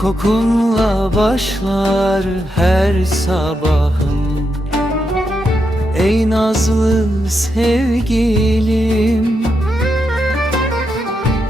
Kokunla başlar her sabahım Ey nazlı sevgilim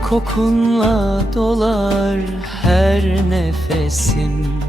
Kokunla dolar her nefesim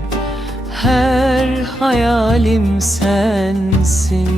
Her hayalim sensin.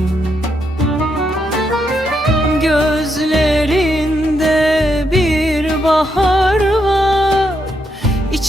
Gözlerinde bir bahar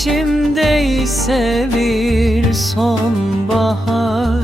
İçimde ise bir sonbahar.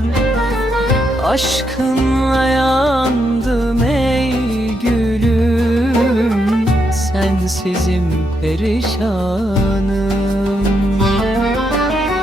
Aşkınla yandım ey gülüm. Sensizim perişanım.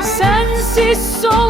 Sensiz soldu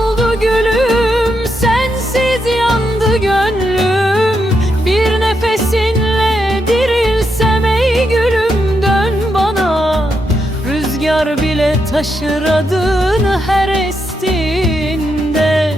Rüzgar bile taşır adını her estiğinde.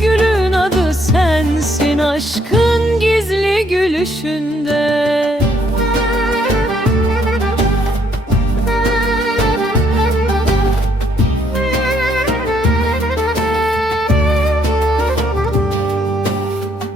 Gülün adı sensin aşkın gizli gülüşünde.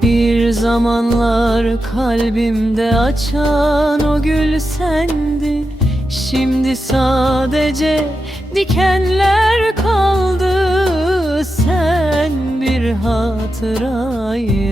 Bir zamanlar kalbimde açan o gül sendi Şimdi sadece dikenler kaldı. Sen bir hatıraydın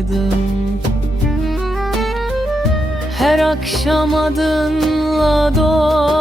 Her akşam adınla doğar.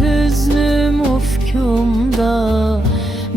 Hüznüm ufkumda.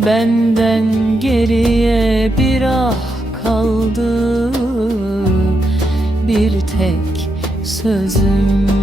Benden geriye bir ah kaldı. Bir tek sözüm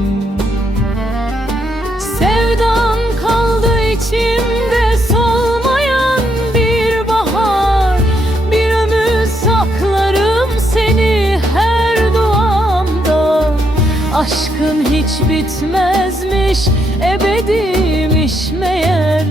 Aşkın hiç bitmezmiş ebediymiş meğer.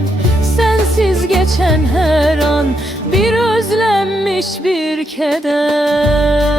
Sensiz geçen her an bir özlenmiş bir keder